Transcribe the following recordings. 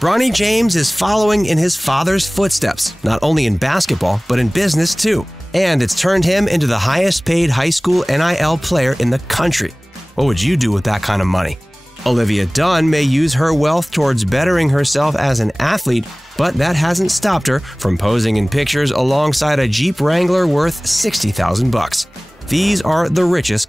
Bronny James is following in his father's footsteps, not only in basketball, but in business too. And it's turned him into the highest paid high school NIL player in the country. What would you do with that kind of money? Olivia Dunne may use her wealth towards bettering herself as an athlete, but that hasn't stopped her from posing in pictures alongside a Jeep Wrangler worth 60,000 bucks. These are the richest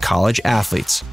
college athletes.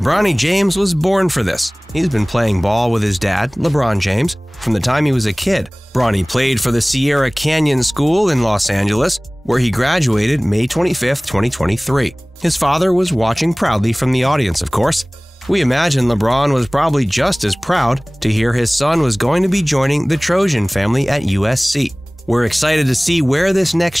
Bronny James was born for this. He's been playing ball with his dad, LeBron James, from the time he was a kid. Bronny played for the Sierra Canyon School in Los Angeles, where he graduated May 25, 2023. His father was watching proudly from the audience, of course. We imagine LeBron was probably just as proud to hear his son was going to be joining the Trojan family at USC. We're excited to see where this next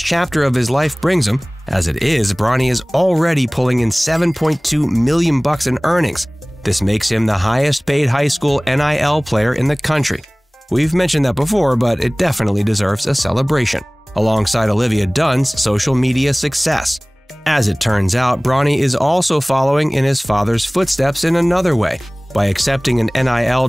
chapter of his life brings him. As it is, Bronny is already pulling in 7.2 million bucks in earnings. This makes him the highest paid high school NIL player in the country. We've mentioned that before, but it definitely deserves a celebration, alongside Olivia Dunne's social media success. As it turns out, Bronny is also following in his father's footsteps in another way by accepting an NIL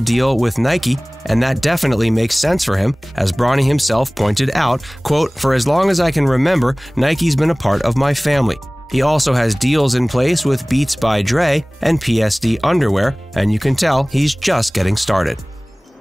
deal with Nike, and that definitely makes sense for him, as Bronny himself pointed out, quote, "For as long as I can remember, Nike's been a part of my family. He also has deals in place with Beats by Dre and PSD Underwear, and you can tell he's just getting started."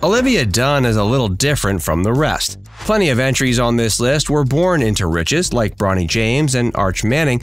Olivia Dunne is a little different from the rest. Plenty of entries on this list were born into riches, like Bronny James and Arch Manning,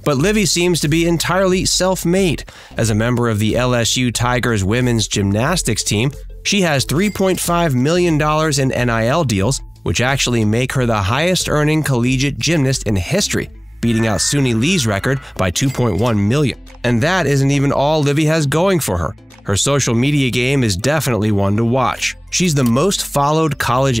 but Livvy seems to be entirely self made. As a member of the LSU Tigers women's gymnastics team, she has $3.5 million in NIL deals, which actually make her the highest earning collegiate gymnast in history, beating out Suni Lee's record by 2.1 million. And that isn't even all Livvy has going for her. Her social media game is definitely one to watch. She's the most followed college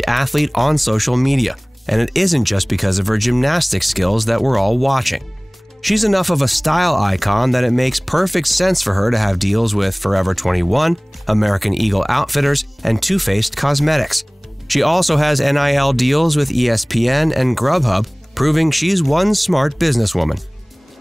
athlete on social media, and it isn't just because of her gymnastics skills that we're all watching. She's enough of a style icon that it makes perfect sense for her to have deals with Forever 21, American Eagle Outfitters, and Too Faced Cosmetics. She also has NIL deals with ESPN and Grubhub, proving she's one smart businesswoman.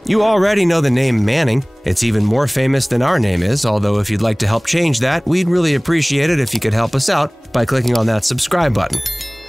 You already know the name Manning. It's even more famous than our name is, although if you'd like to help change that, we'd really appreciate it if you could help us out by clicking on that subscribe button.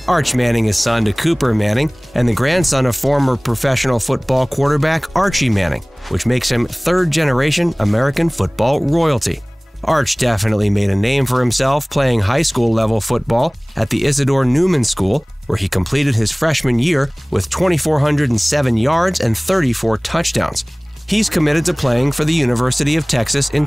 Arch Manning is son to Cooper Manning and the grandson of former professional football quarterback Archie Manning, which makes him third generation American football royalty. Arch definitely made a name for himself playing high school level football at the Isidore Newman School, where he completed his freshman year with 2,407 yards and 34 touchdowns. He's committed to playing for the University of Texas in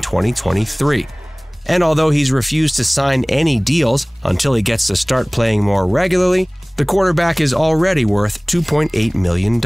2023. And although he's refused to sign any deals until he gets to start playing more regularly, the quarterback is already worth $2.8 million.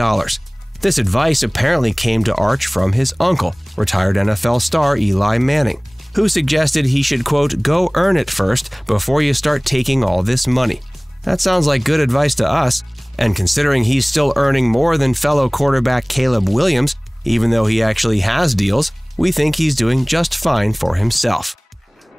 This advice apparently came to Arch from his uncle, retired NFL star Eli Manning, who suggested he should, quote, go earn it first before you start taking all this money. That sounds like good advice to us, and considering he's still earning more than fellow quarterback Caleb Williams, even though he actually has deals, we think he's doing just fine for himself.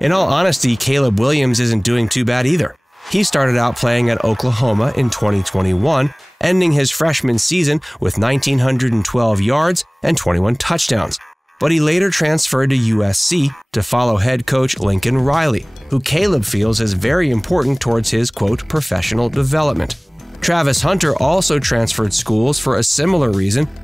In all honesty, Caleb Williams isn't doing too bad either. He started out playing at Oklahoma in 2021, ending his freshman season with 1,912 yards and 21 touchdowns. But he later transferred to USC to follow head coach Lincoln Riley, who Caleb feels is very important towards his quote professional development. Travis Hunter also transferred schools for a similar reason,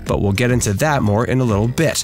but we'll get into that more in a little bit.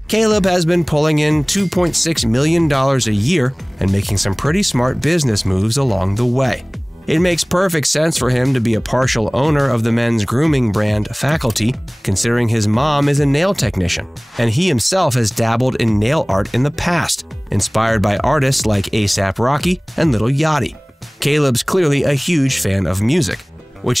Caleb has been pulling in $2.6 million a year and making some pretty smart business moves along the way. It makes perfect sense for him to be a partial owner of the men's grooming brand Faculty, considering his mom is a nail technician, and he himself has dabbled in nail art in the past, inspired by artists like ASAP Rocky and Lil Yachty. Caleb's clearly a huge fan of music, which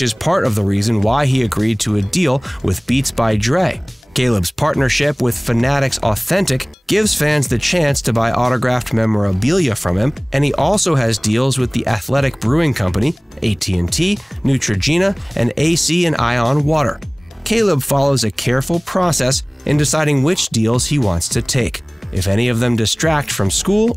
is part of the reason why he agreed to a deal with Beats by Dre, Caleb's partnership with Fanatics Authentic gives fans the chance to buy autographed memorabilia from him, and he also has deals with the Athletic Brewing Company, AT&T, Neutrogena, and AC and Ion Water. Caleb follows a careful process in deciding which deals he wants to take. If any of them distract from school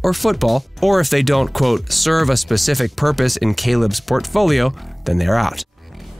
or football, or if they don't, quote, serve a specific purpose in Caleb's portfolio, then they're out.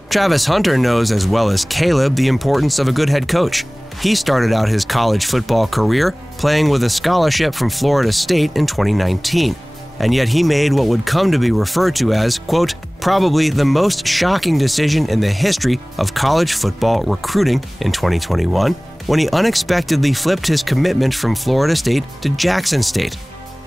Travis Hunter knows as well as Caleb the importance of a good head coach. He started out his college football career playing with a scholarship from Florida State in 2019. and yet he made what would come to be referred to as, quote, probably the most shocking decision in the history of college football recruiting in 2021 when he unexpectedly flipped his commitment from Florida State to Jackson State.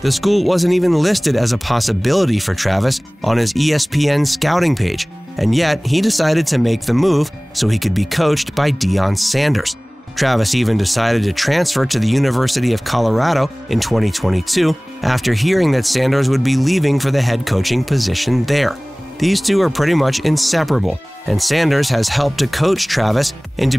The school wasn't even listed as a possibility for Travis on his ESPN scouting page, and yet he decided to make the move so he could be coached by Deion Sanders. Travis even decided to transfer to the University of Colorado in 2022 after hearing that Sanders would be leaving for the head coaching position there. These two are pretty much inseparable, and Sanders has helped to coach Travis into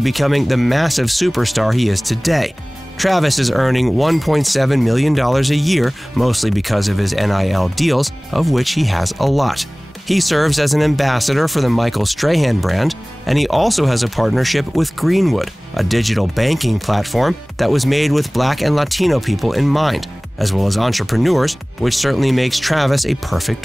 becoming the massive superstar he is today. Travis is earning $1.7 million a year, mostly because of his NIL deals, of which he has a lot. He serves as an ambassador for the Michael Strahan brand, and he also has a partnership with Greenwood, a digital banking platform that was made with Black and Latino people in mind as well as entrepreneurs, which certainly makes Travis a perfect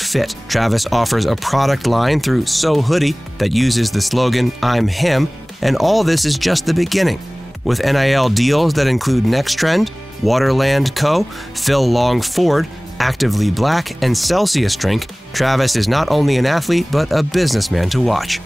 fit. Travis offers a product line through So Hoodie that uses the slogan, I'm Him, and all this is just the beginning. With NIL deals that include Nextrend, Waterland Co., Phil Long Ford, Actively Black, and Celsius Drink, Travis is not only an athlete, but a businessman to watch.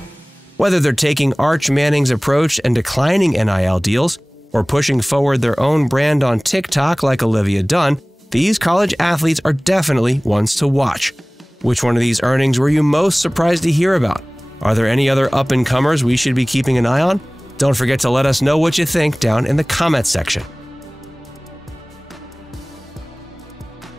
Whether they're taking Arch Manning's approach and declining NIL deals, or pushing forward their own brand on TikTok like Olivia Dunne, these college athletes are definitely ones to watch. Which one of these earnings were you most surprised to hear about? Are there any other up and comers we should be keeping an eye on? Don't forget to let us know what you think down in the comments section.